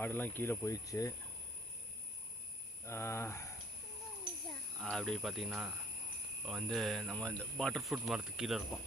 ஆடெல்லாம் கீழே போயிடுச்சு. அப்படி பார்த்தீங்கன்னா வந்து நம்ம இந்த பட்டர் ஃப்ரூட் மரத்துக்கு கீழே இருக்கோம்.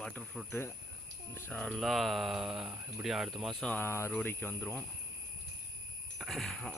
பட்டர் ஃப்ரூட்டு இன்ஷால்லா இப்படி அடுத்த மாதம் அறுவடைக்கு வந்துடும்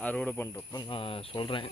அறுவடை பண்ணுறப்ப நான் சொல்கிறேன்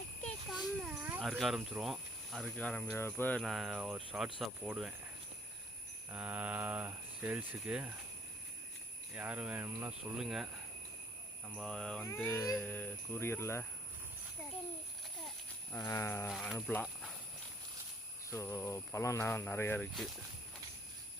அறுக்க ஆரம்பிச்சிருவோம். அறுக்க ஆரம்பிக்கிறப்ப நான் ஒரு ஷார்ட்ஸாக போடுவேன். சேல்ஸுக்கு யார் வேணும்னா சொல்லுங்கள் நம்ம வந்து கூரியரில் அனுப்பலாம். ஸோ பழம் நிறையா இருக்குது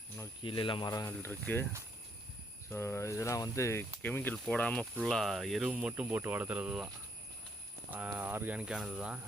இன்னும் கீழேலாம் மரங்கள் இருக்குது ஸோ இதெல்லாம் வந்து கெமிக்கல் போடாமல் ஃபுல்லாக எருவு மட்டும் போட்டு வளர்த்துறது தான் ஆர்கானிக்கானது தான்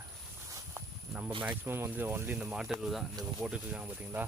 நம்ம மேக்ஸிமம் வந்து ஒன்லி இந்த மாட்டு எருவு தான் இந்த இப்போ போட்டுட்ருக்காங்க பார்த்தீங்களா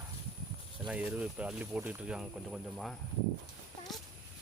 எல்லாம் எருவு இப்போ அள்ளி போட்டுக்கிட்டு இருக்காங்க கொஞ்சம் கொஞ்சமாக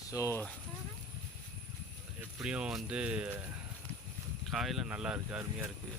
ஸோ எப்படியும் வந்து காயெல்லாம் நல்லா இருக்குது அருமையாக இருக்குது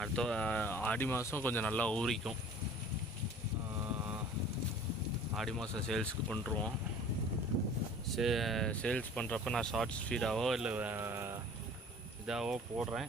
அடுத்த ஆடி மாதம் கொஞ்சம் நல்லா ஊறிக்கும். ஆடி மாதம் சேல்ஸுக்கு பண்ணுருவோம் சே சேல்ஸ் பண்ணுறப்ப நான் ஷார்ட்ஸ் ஃபீடாவோ இல்லை இதாகவோ போடுறேன்.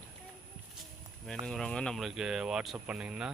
வேணுங்கிறவங்க நம்மளுக்கு வாட்ஸ்அப் பண்ணிங்கன்னா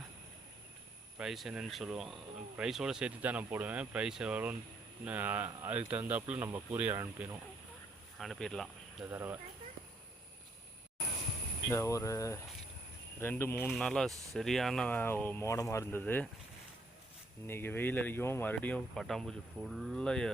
ப்ரைஸ் என்னன்னு சொல்லுவோம். ப்ரைஸோடு சேர்த்து தான் நான் போடுவேன். ப்ரைஸ் எவ்வளோன்னு அதுக்கு தகுந்தாப்புல நம்ம கூரியர் அனுப்பிடுவோம். அனுப்பிடலாம் இந்த தடவை. இந்த ஒரு ரெண்டு மூணு நாளாக சரியான மோடமாக இருந்தது. இன்றைக்கி வெயில் அடிக்கவும் மறுபடியும் பட்டாம்பூச்சி ஃபுல்லாக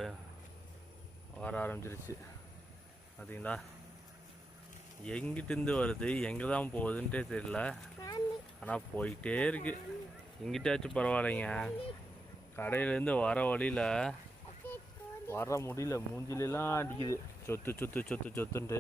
வர ஆரம்பிச்சிருச்சு. பார்த்தீங்களா எங்கிட்டேருந்து வருது எங்கே தான் போகுதுன்ட்டே தெரியல. ஆனால் போயிட்டே இருக்குது எங்கிட்டாச்சும் பரவாயில்லைங்க. கடையிலேருந்து வர வழியில் வர முடியல. மூஞ்சிலெலாம் அடிக்குது. சொத்து சொத்து சொத்து சொத்துன்ட்டு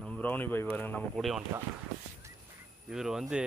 நம்ம ப்ரௌனி பாய் பாருங்க நம்ம கூட வந்துட்டான். இவர் வந்து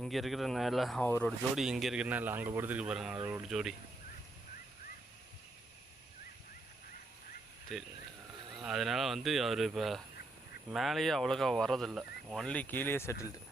இங்கே இருக்கிற நேரில் அவரோட ஜோடி இங்கே இருக்கிற நேரில் அங்கே படுத்துருக்கு பாருங்க அவரோட ஜோடி. அதனால் வந்து அவர் இப்போ மேலேயே அவ்வளோக்கா வரதில்லை ஒன்லி கீழே செட்டில்டு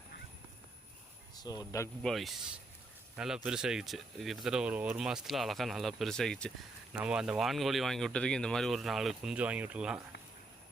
ஸோ டக் பாய்ஸ் நல்லா பெருசாகிடுச்சு. கிட்டத்தட்ட ஒரு ஒரு மாதத்தில் அழகாக நல்லா பெருசாகிடுச்சு. நம்ம அந்த வான்கோழி வாங்கி விட்டதுக்கு இந்த மாதிரி ஒரு நாலு குஞ்சு வாங்கி விட்டுடலாம்.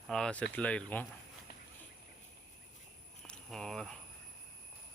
அழகாக செட்டில் ஆகிருக்கும்.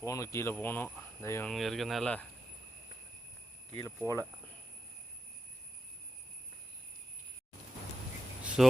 போகணும் கீழே போகணும். இந்த இவங்க இருக்கிறனால கீழே போகல. ஸோ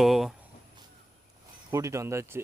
கூட்டிகிட்டு வந்தாச்சு.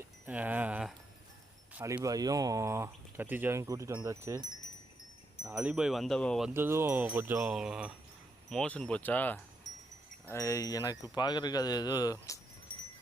அலிபாயும் கத்திஜாவையும் கூட்டிகிட்டு வந்தாச்சு. அலிபாய் வந்த வந்ததும் கொஞ்சம் மோஷன் போச்சா? எனக்கு பார்க்குறதுக்கு அது ஏதோ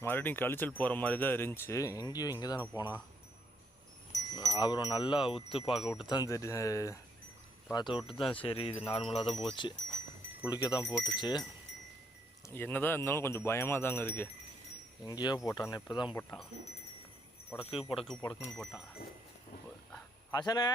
மறுபடியும் கழிச்சல் போகிற மாதிரி தான் இருந்துச்சு. எங்கேயோ இங்கே தானே போனான் அப்புறம் நல்லா உத்து பார்க்க விட்டு தான் தெரி பார்த்து விட்டு தான் சரி இது நார்மலாக தான் போச்சு. குளிக்க தான் போட்டுச்சு. என்ன தான் இருந்தாலும் கொஞ்சம் பயமாக தாங்க இருக்குது எங்கேயோ போட்டான் இப்போ தான் போட்டான். புடக்கு புடக்கு புடக்குன்னு போட்டான். அசனே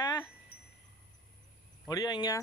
முடியா இங்கே?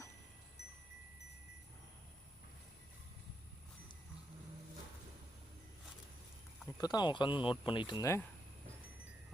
இப்போ தான் உட்காந்து நோட் பண்ணிகிட்டு இருந்தேன்.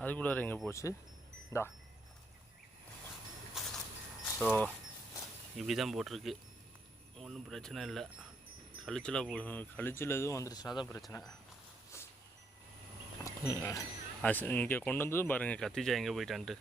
அதுக்குள்ளார எங்கே போச்சு? இந்தா. ஸோ இப்படி தான் போட்டிருக்கு. ஒன்றும் பிரச்சனை இல்லை. கழிச்சலாக போ கழிச்சில் எதுவும் வந்துருச்சுன்னா தான் பிரச்சனை. அஸ் இங்கே கொண்டு வந்ததும் பாருங்கள் கத்திஜா எங்கே போயிட்டான்ட்டு.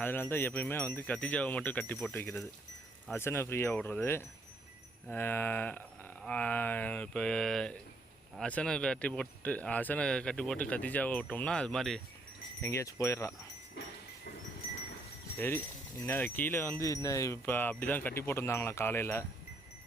அதனால தான் எப்பயுமே வந்து கத்திஜாவை மட்டும் கட்டி போட்டு வைக்கிறது. அசனை ஃப்ரீயாக விடுறது இப்போ அசனை கட்டி போட்டு அசனை கட்டி போட்டு கத்திஜாவை விட்டோம்னா அது மாதிரி எங்கேயாச்சும் போயிடுறான். சரி இன்னும் கீழே வந்து இன்னும் இப்போ அப்படி தான் கட்டி போட்டிருந்தாங்களாம் காலையில்.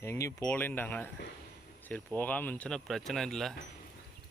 எங்கேயும் போகலேன்ட்டாங்க. சரி போகாமல் இருந்துச்சுன்னா பிரச்சனை இல்லை.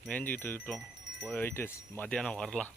மேய்ஞ்சிக்கிட்டு இருக்கட்டும். போயிட்டு மத்தியானம் வரலாம்.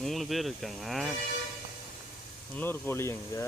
மூணு பேர் இருக்காங்க. இன்னொரு கோழி எங்கே?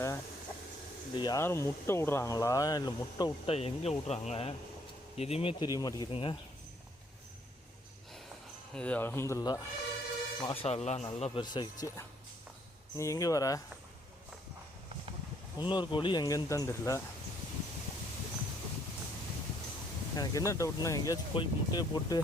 இது யாரும் முட்டை விட்றாங்களா? இல்லை முட்டை விட்டா எங்கே விட்றாங்க? எதுவுமே தெரிய மாட்டேங்குதுங்க. இது அலமதுல்லா மாஷா அல்லா நல்லா பெருசாகிடுச்சு நீ எங்கே வர? இன்னொரு கோழி எங்கேன்னு தான் தெரியல. எனக்கு என்ன டவுட்னா எங்கேயாச்சும் போய் முட்டையை போட்டு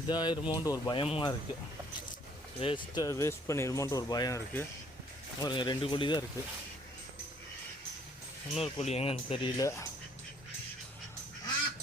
இதாயிருமோன்ட்டு ஒரு பயமாக இருக்குது வேஸ்ட்டை வேஸ்ட் பண்ணிடுமோன்ட்டு ஒரு பயம் இருக்குது ஒரு ரெண்டு கோழி தான் இருக்குது இன்னொரு கோழி எங்கன்னு தெரியல.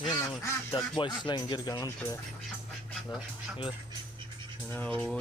ஏன் நம்ம டக் பாய்ஸ்லாம் எங்கே இருக்காங்கன்னு தெரியல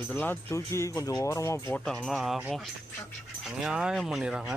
இதெல்லாம் தூக்கி கொஞ்சம் ஓரமாக போட்டாங்கன்னா ஆகும். அநியாயம் பண்ணிடுறாங்க.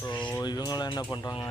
ஸோ இவங்களாம் என்ன பண்ணுறாங்க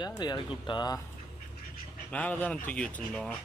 யார் இறக்கி விட்டா மேலே தானே தூக்கி வச்சுருந்தோம்.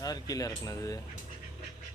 யார் கீழே இறக்குனது?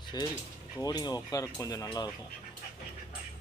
சரி கோடிங்க உட்கார கொஞ்சம் நல்லாயிருக்கும்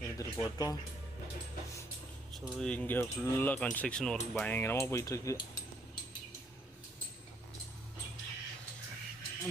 எடுத்துகிட்டு போட்டோம் ஸோ இங்கே ஃபுல்லாக கன்ஸ்ட்ரக்ஷன் ஒர்க் பயங்கரமாக போயிட்டுருக்கு.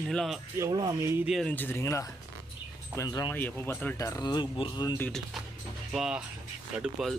நிலா எவ்வளோ அமைதியாக இருந்துச்சு தெரியுங்களா? பண்ணுறாங்களா எப்போ பார்த்தாலும் டர்ரு புர்ருன்ட்டுக்கிட்டு வா கடுப்பாது.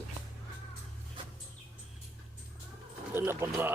என்ன பண்ணுறா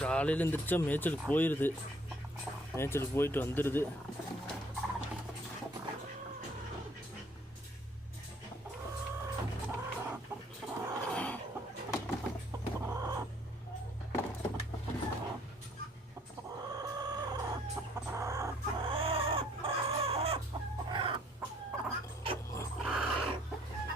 காலையில் எழுந்திரிச்சா மேய்ச்சலுக்கு போயிடுது மேய்ச்சலுக்கு போயிட்டு வந்துடுது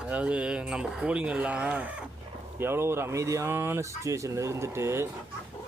அதாவது நம்ம கோழிங்கெல்லாம் எவ்வளோ ஒரு அமைதியான சுச்சுவேஷனில் இருந்துட்டு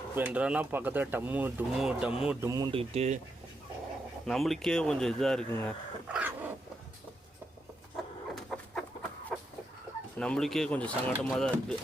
இப்போ என்றனா பக்கத்தில் டம்மு டும்மு டம்மு டும்முன்ட்டுக்கிட்டு நம்மளுக்கே கொஞ்சம் இதாக இருக்குங்க. நம்மளுக்கே கொஞ்சம் சங்கடமாக தான் இருக்குது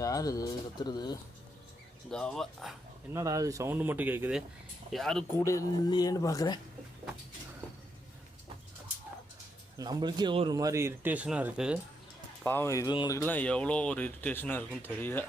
யார் இது? கத்துறது? இந்த என்னடா அது சவுண்டு மட்டும் கேட்குது யாரும் கூட இல்லையேன்னு பார்க்குறேன் நம்மளுக்கே ஒரு மாதிரி இரிட்டேஷனாக இருக்குது பாவம் இவங்களுக்கெல்லாம் எவ்வளோ ஒரு இரிட்டேஷனாக இருக்குன்னு தெரியல.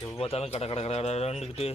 எப்போ பார்த்தாலும் கடை கடை கடை கடன்னுக்கிட்டு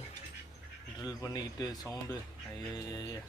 ட்ரில் பண்ணிக்கிட்டு சவுண்டு ஐயா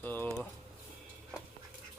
ஸோ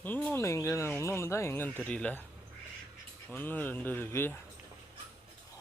இன்னொன்று எங்கே இன்னொன்று தான் எங்கன்னு தெரியல. ஒன்று ரெண்டு இருக்குது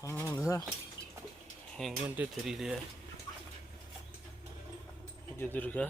இன்னொன்று தான் எங்கன்ட்டு தெரியலையே. இங்கே எது இருக்கா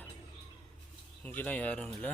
இங்கெல்லாம் யாரும் இல்லை.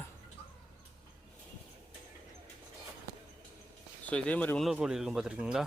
ஸோ இதே மாதிரி இன்னொரு கோழி இருக்கும் பார்த்துருக்கீங்களா?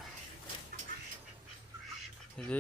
இது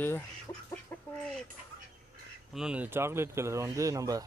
இன்னொன்று இந்த சாக்லேட் கலர் வந்து நம்ம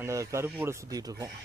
அந்த கருப்பு கூட சுற்றிட்டு இருக்கோம்.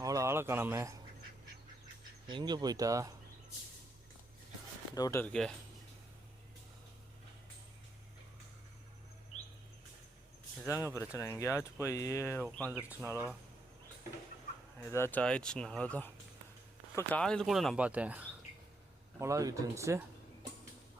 அவ்வளோ ஆளை காணாமல் எங்கே போயிட்டா? டவுட்டாக இருக்கே. இதாங்க பிரச்சனை. எங்கேயாச்சும் போய் உட்காந்துருச்சுனாலோ ஏதாச்சும் ஆயிடுச்சுனாலோ தான். இப்போ காலையில் கூட நான் பார்த்தேன். உலாவிட்டு இருந்துச்சு.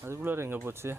அதுக்குள்ளே எங்கே போச்சு?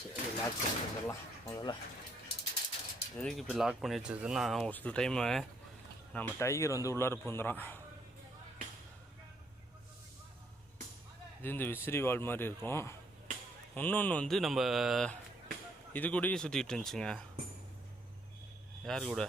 சரி லாக் பண்ணிடலாம் முதல்ல எதுக்கு இப்போ லாக் பண்ணி வச்சதுன்னா ஒரு சில டைமு நம்ம டைகர் வந்து உள்ளார பூந்துறான் இது இந்த விசிறி வால் மாதிரி இருக்கும். இன்னொன்று வந்து நம்ம இது கூடயே சுற்றிக்கிட்டு இருந்துச்சுங்க. யார் கூட?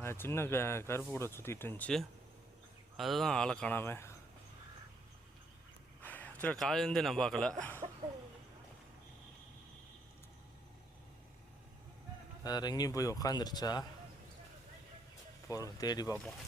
அது சின்ன க கருப்பு கூட சுற்றிக்கிட்டு இருந்துச்சு. அதுதான் ஆளை காணாமல் ஆக்சுவலாக காலையிலேருந்தே நான் பார்க்கல. வேறு எங்கேயும் போய் உக்காந்துருச்சா? போகிறோம் தேடி பார்ப்போம்.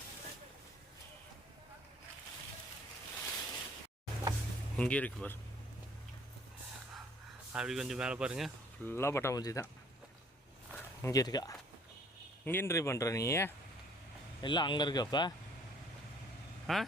இங்கே இருக்குது பாரு. அப்படி கொஞ்சம் மேலே பாருங்கள் ஃபுல்லாக பட்டாம்பூச்சி தான். இங்கே இருக்கா? இங்கே ட்ரை பண்ணுற நீ? எல்லாம் அங்கே இருக்கப்ப ஆ?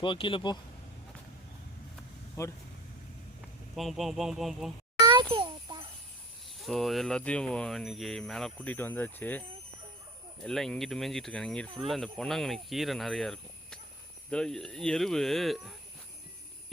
போ கீழே போ. ஓடு. போங்க போங்க போங்க போங்க போங்க. ஸோ எல்லாத்தையும் இன்னைக்கு மேலே கூட்டிகிட்டு வந்தாச்சு. எல்லாம் இங்கிட்டு மேய்ஞ்சிட்டு இருக்காங்க. இங்கிட்டு ஃபுல்லாக இந்த பொன்னாங்கண்ணி கீரை நிறையா இருக்கும். இதில் எருவு.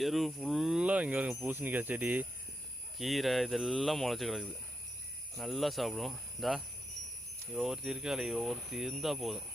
எருவு ஃபுல்லாக இங்கே வருங்க பூசணிக்காய் செடி கீரை இதெல்லாம் முளைச்சி கிடக்குது. நல்லா சாப்பிடும். இந்தா இவ இருக்கா இல்லை இவ இருந்தால் போதும்.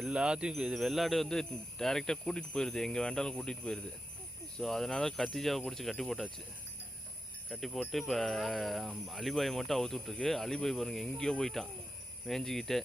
எல்லாத்தையும் இது வெள்ளாடு வந்து டைரெக்டாக கூட்டிகிட்டு போயிடுது எங்கே வேண்டாலும் கூட்டிகிட்டு போயிடுது ஸோ அதனால் கத்திஜாவை பிடிச்சி கட்டி போட்டாச்சு. கட்டி போட்டு இப்போ அலிபாய் மட்டும் அவுத்துட்ருக்கு அலிபாய் பாருங்கள் எங்கேயோ போயிட்டான். மேய்ஞ்சிக்கிட்டே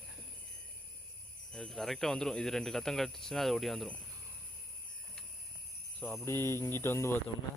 கரெக்டாக வந்துடும் இது ரெண்டு கத்தம் கட்டுச்சுன்னா அது ஓடி வந்துடும் ஸோ அப்படி இங்கிட்ட வந்து பார்த்தோம்னா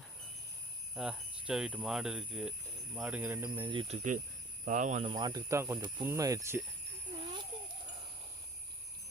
ஆ, சிச்சா வீட்டு மாடு இருக்குது மாடுங்க ரெண்டும் மேய்ஞ்சிட்டு பாவம் அந்த மாட்டுக்கு தான் கொஞ்சம் புண்ணாயிடுச்சு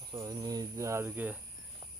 ஸோ நீ இது அதுக்கு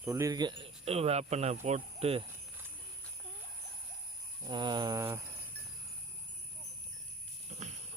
சொல்லியிருக்கேன். வேப்பனை போட்டு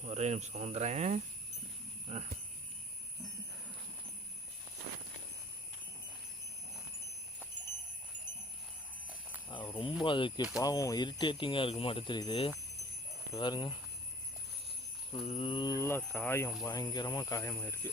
ஒரே நிமிஷம் வந்துடுறேன் ரொம்ப அதுக்கு பாவம் இரிட்டேட்டிங்காக இருக்க மாட்டே தெரியுது. பாருங்க. ஃபுல்லாக காயம் பயங்கரமாக காயமாயிருக்கு.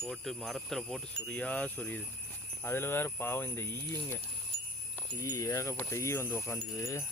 போட்டு மரத்தில் போட்டு சொரியா சொரியுது. அதில் வேறு பாவம் இந்த ஈங்க. ஈ ஏகப்பட்ட ஈ வந்து உக்காந்துக்குது.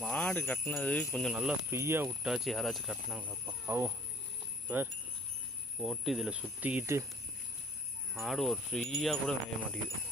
மாடு கட்டினது கொஞ்சம் நல்லா ஃப்ரீயாக விட்டாச்சு. யாராச்சும் கட்டினாங்களாப்பா பாவம். சார் போட்டு இதில் சுற்றிக்கிட்டு மாடு ஒரு ஃப்ரீயாக கூட மேய மாட்டேங்குது.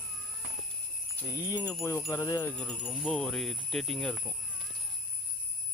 இந்த ஈயங்க போய் உட்காரதே அதுக்கு ரொம்ப ஒரு இரிட்டேட்டிங்காக இருக்கும்.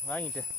வாங்கிட்டேன்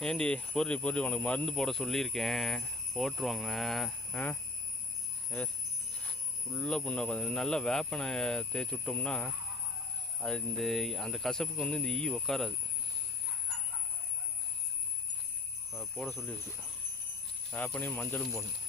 ஏண்டி போடுறி போடுறி உனக்கு மருந்து போட சொல்லியிருக்கேன். போட்டுருவாங்க. ஆ? ஏ ஃபுல்லாக புண்ணை உட்காந்து நல்லா வேப்பனை தேய்ச்சி விட்டோம்னா அது இந்த அந்த கசப்புக்கு வந்து இந்த ஈ உட்காராது போட சொல்லியிருக்கு. வேப்பனையும் மஞ்சளும் போடணும்.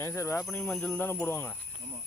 ஏன் சார் வேப்பனையும் மஞ்சளும் தானே போடுவாங்க? ஆமாம்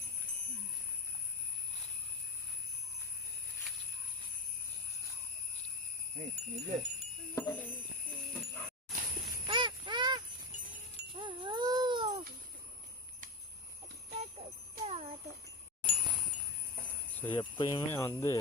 ஸோ எப்பயுமே வந்து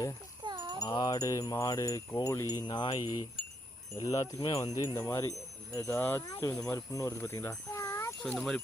ஆடு மாடு கோழி நாய் எல்லாத்துக்குமே வந்து இந்த மாதிரி ஏதாச்சும் இந்த மாதிரி புண்ணு வருது பார்த்தீங்களா ஸோ இந்த மாதிரி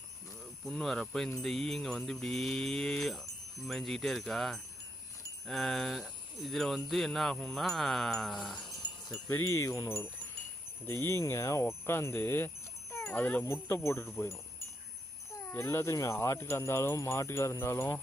புண்ணு வரப்போ இந்த ஈங்க வந்து இப்படி மேய்ஞ்சிக்கிட்டே இருக்கா? இதில் வந்து என்ன ஆகும்னா இந்த பெரிய ஈ ஒன்று வரும். இந்த ஈங்க உக்காந்து அதில் முட்டை போட்டுட்டு போயிடும். எல்லாத்துலேயுமே ஆட்டுக்காக இருந்தாலும் மாட்டுக்காக இருந்தாலும்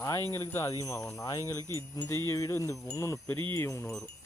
நாய்ங்களுக்கு தான் அதிகமாகும். நாய்ங்களுக்கு இந்த ஈயை விட இந்த இன்னொன்று பெரிய ஈ ஒன்று வரும்.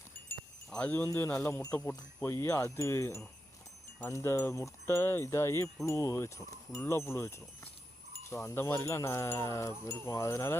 அது வந்து நல்லா முட்டை போட்டுட்டு போய் அது அந்த முட்டை இதாகி புழு வச்சிடும் ஃபுல்லாக புழு வச்சிடும் ஸோ அந்த மாதிரிலாம் நான் இருக்கும். அதனால்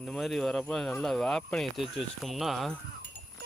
இந்த மாதிரி வரப்போ நல்லா வேப்பனையை தேய்ச்சி வச்சிட்டோம்னா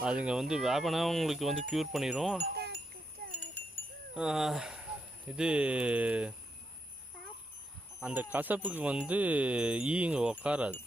அதுங்க வந்து வேப்பனை உங்களுக்கு வந்து க்யூர் பண்ணிடும் இது அந்த கசப்புக்கு வந்து ஈங்க உக்காராது.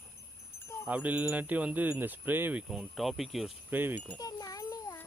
அப்படி இல்லாட்டி வந்து இந்த ஸ்ப்ரே விற்கும் டாபிக் ஸ்ப்ரே விற்கும்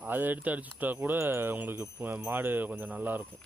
அதை எடுத்து அடிச்சுட்டா கூட உங்களுக்கு மாடு கொஞ்சம் நல்லாயிருக்கும்.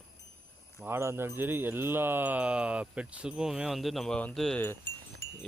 மாடாக இருந்தாலும் சரி எல்லா பெட்ஸுக்குமே வந்து நம்ம வந்து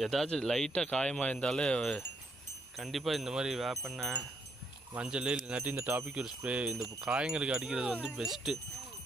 ஏதாச்சும் லைட்டாக காயமாக இருந்தாலே கண்டிப்பாக இந்த மாதிரி வேப்பெண்ணெய் மஞ்சள் இல்லாட்டி இந்த டாபிக் ஒரு ஸ்ப்ரே இந்த காயங்களுக்கு அடிக்கிறது வந்து பெஸ்ட்டு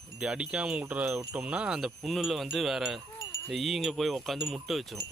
இப்படி அடிக்காமல் விட்ற விட்டோம்னா அந்த புண்ணில் வந்து வேறு இந்த ஈங்க போய் உக்காந்து முட்டை வச்சிடும்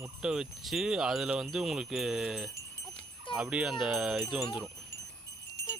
முட்டை வச்சு அதில் வந்து உங்களுக்கு அப்படியே அந்த இது வந்துடும்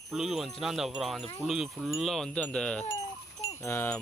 புழுகு வந்துச்சுன்னா அந்த அப்புறம் அந்த புழுகு ஃபுல்லாக வந்து அந்த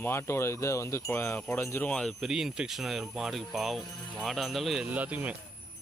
மாட்டோட இதை வந்து குடஞ்சிரும். அது பெரிய இன்ஃபெக்ஷன் ஆயிரும். மாடுக்கு பாவம். மாடாக இருந்தாலும் எல்லாத்துக்குமே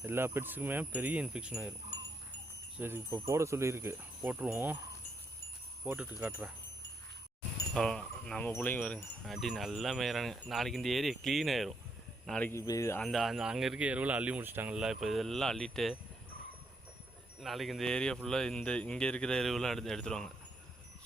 எல்லா பெட்ஸுக்குமே பெரிய இன்ஃபெக்ஷன் ஆயிரும். சரி இப்போ போட சொல்லியிருக்கு. போட்டுருவோம். போட்டுட்டு காட்டுறேன். நம்ம பிள்ளைங்க வருங்க அடி நல்லா மேயிறானுங்க. நாளைக்கு இந்த ஏரியா க்ளீன் ஆயிரும். நாளைக்கு இப்போ அந்த அந்த அங்கே இருக்க எருவில் அள்ளி முடிச்சிட்டாங்கல்ல. இப்போ இதெல்லாம் அள்ளிட்டு நாளைக்கு இந்த ஏரியா ஃபுல்லாக இந்த இங்கே இருக்கிற எருவெல்லாம் எடுத்து எடுத்துருவாங்க.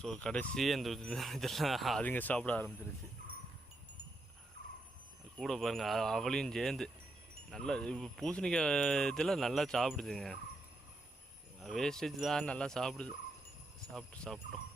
ஸோ கடைசி அந்த இதெல்லாம் அதுங்க சாப்பிட ஆரம்பிச்சிருச்சு. கூட பாருங்கள் அவளையும் சேர்ந்து. நல்லா இப்போ பூசணிக்காய் இதில் நல்லா சாப்பிடுதுங்க. வேஸ்டேஜ் தான் நல்லா சாப்பிடுது. சாப்பிட்டு சாப்பிட்டோம்.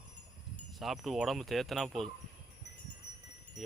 சாப்பிட்டு உடம்பு தேத்தனா போதும்.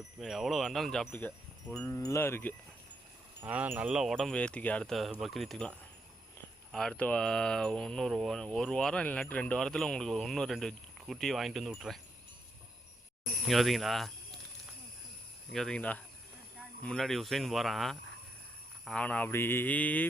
எப்போ எவ்வளோ வேண்டாலும் சாப்பிட்டுக்க. ஃபுல்லாக இருக்குது ஆனால் நல்லா உடம்பு ஏற்றிக்க அடுத்த பக்ரீத்துக்கெலாம் அடுத்த வா- இன்னொரு ஒரு வாரம் இல்லாட்டி ரெண்டு வாரத்தில் உங்களுக்கு இன்னும் ரெண்டு குட்டியை வாங்கிட்டு வந்து விட்றேன் இங்கே பார்த்தீங்களா இங்கே பார்த்தீங்களா முன்னாடி உசைன் போகிறான் அவனை அப்படியே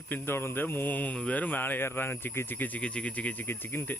பின்தொடர்ந்து மூணு பேரும் மேலே ஏறுறாங்க. சிக்கு சிக்கு சிக்கு சிக்கு சிக்கு சிக்கு சிக்கின்ட்டு.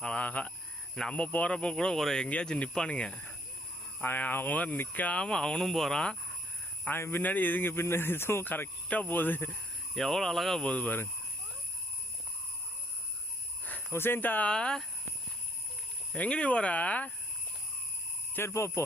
அழகா. நம்ம போகிறப்ப கூட ஒரு எங்கேயாச்சும் நிற்பானுங்க அவன் மாதிரி நிற்காம அவனும் போகிறான் அவன் பின்னாடி இதுங்க பின்னாடி இதுவும் கரெக்டாக போகுது. எவ்வளோ அழகாக போகுது பாருங்க. ஹுசைன்தா எங்கடி போற? சரி போ போ.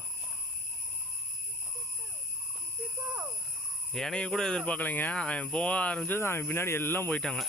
என்னைய கூட எதிர்பார்க்கலைங்க. அவன் போக ஆரம்பிச்சது அவன் பின்னாடி எல்லாம் போயிட்டாங்க.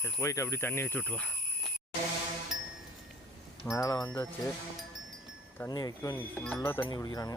சரி போயிட்டு அப்படி தண்ணி வச்சு விட்ருலாம் மேலே வந்தாச்சு. தண்ணி வைக்க நீ ஃபுல்லாக தண்ணி குடிக்கிறாங்க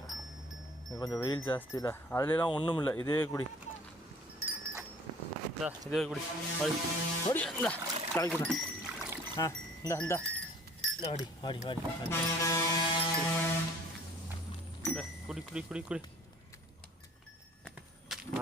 கொஞ்சம் வெயில் ஜாஸ்தி இல்லை. அதுலலாம் ஒன்றும் இல்லை. இதே குடி. இந்தா இதே குடி. வாடி. இந்தா. கலக்குண்ணா ஆ இந்தா இந்தா. இந்த ஆடி ஆடி ஆடி குடி குடி குடி குடி.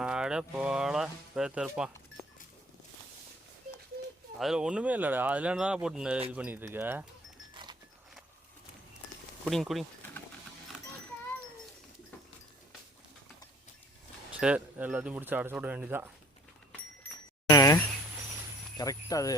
அட போடா பேத்திருப்பான் அதில் ஒன்றுமே இல்லைடா. அதில் என்ன போட்டு இது பண்ணிட்டுருக்க குடிங்க குடிங்க சரி எல்லாத்தையும் முடிச்சு அடைச்சு விட வேண்டியதான் கரெக்டாக அது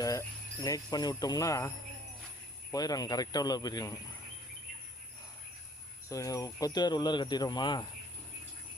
மேக் பண்ணி விட்டோம்னா போயிடுறாங்க கரெக்டாக உள்ள போயிருக்காங்க. ஸோ கொத்து வேறு உள்ளார கட்டிடுறோமா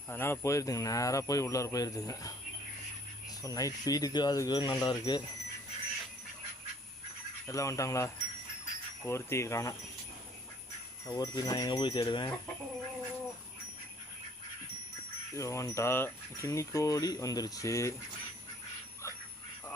அதனால் போயிருதுங்க நேராக போய் உள்ளார போயிருதுங்க. ஸோ நைட் ஃபீடுக்கு அதுக்கு நல்லாயிருக்கு எல்லாம் வந்துட்டாங்களா? ஒருத்தி காணோம் ஒருத்தி நான் எங்கே போய் தேடுவேன்? வந்துட்டா கிண்ணி கோழி வந்துருச்சு.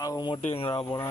அவன் மட்டும் எங்கடா போனா?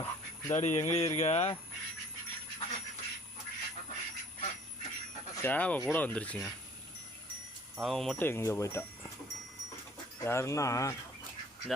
டாடி எங்கே இருக்க? சேவை கூட வந்துருச்சுங்க. அவன் மட்டும் எங்கேயோ போயிட்டான் யாருன்னா இந்த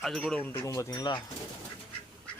அது கூட ஒன்று இருக்கும் பார்த்தீங்களா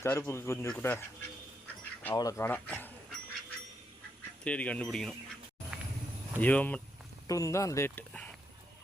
கருப்பு கொஞ்சம் கூட அவளை காணா. தேடி கண்டுபிடிக்கணும். இவன் மட்டும்தான் லேட்டு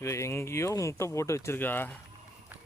இவன் எங்கேயோ முட்டை போட்டு வச்சிருக்கா.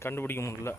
கண்டுபிடிக்க முடியல.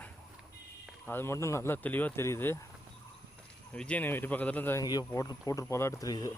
அது மட்டும் நல்லா தெளிவாக தெரியுது. விஜயன் வீட்டு பக்கத்தில் தான் எங்கேயோ போட்டு போட்டு போலாட்டு தெரியுது.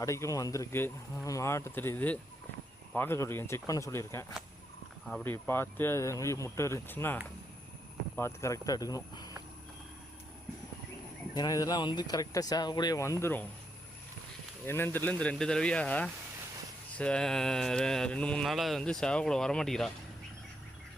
அடைக்கும் வந்திருக்கு. மாட்டு தெரியுது. பார்க்க சொல்லியிருக்கேன் செக் பண்ண சொல்லியிருக்கேன் அப்படி பார்த்து அது எங்கேயும் முட்டை இருந்துச்சுன்னா பார்த்து கரெக்டாக எடுக்கணும். ஏன்னா இதெல்லாம் வந்து கரெக்டாக சேவக்கூடிய வந்துடும் என்னன்னு தெரியல. இந்த ரெண்டு தடவையாக ரெண்டு மூணு நாளாக வந்து சேவை கூட வரமாட்டேங்கிறா.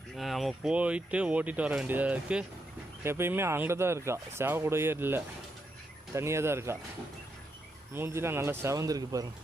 அவன் நம்ம போயிட்டு ஓட்டிகிட்டு வர வேண்டியதாக இருக்குது எப்பயுமே அங்கே தான் இருக்கா. சேவை இல்லை. தனியாக தான் இருக்கா. மூஞ்சிலாம் நல்லா செவந்துருக்கு பாருங்க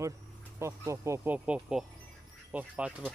ஓ போ போ போ போ போ போ. போ பார்த்து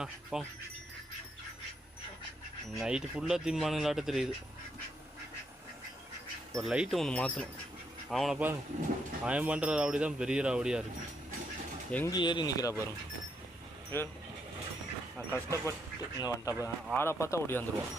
ஆ போ. நைட்டு ஃபுல்லாக திம்பானுங்களாட்ட தெரியுது. ஒரு லைட்டு ஒன்று மாற்றணும் அவனை பாருங்க அவன் பண்ணுற ராவடி தான் பெரிய ராவடியாக இருக்கு. எங்கே ஏறி நிற்கிறா பாருங்க நான் கஷ்டப்பட்டு இங்கே வந்துட்டா ஆளை பார்த்தா ஓடியாந்துருவான்